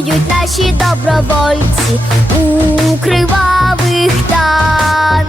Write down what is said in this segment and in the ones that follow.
марширують наші добровольці у кривавих тан,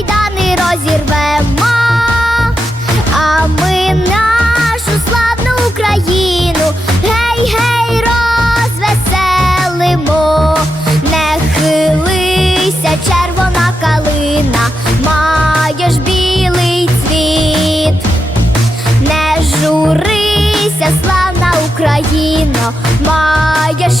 Україно, маєш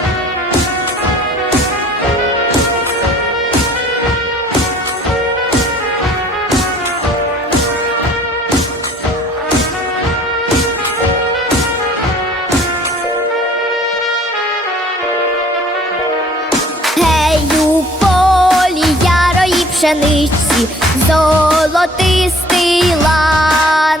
пшениці, золотистий лан.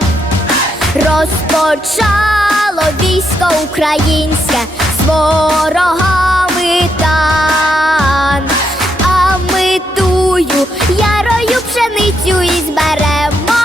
Розпочало військо українське з ворогами тан. А ми тую ярою пшеницю і зберемо,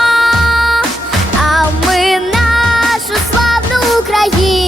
а ми нашу славну Україну,